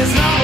is not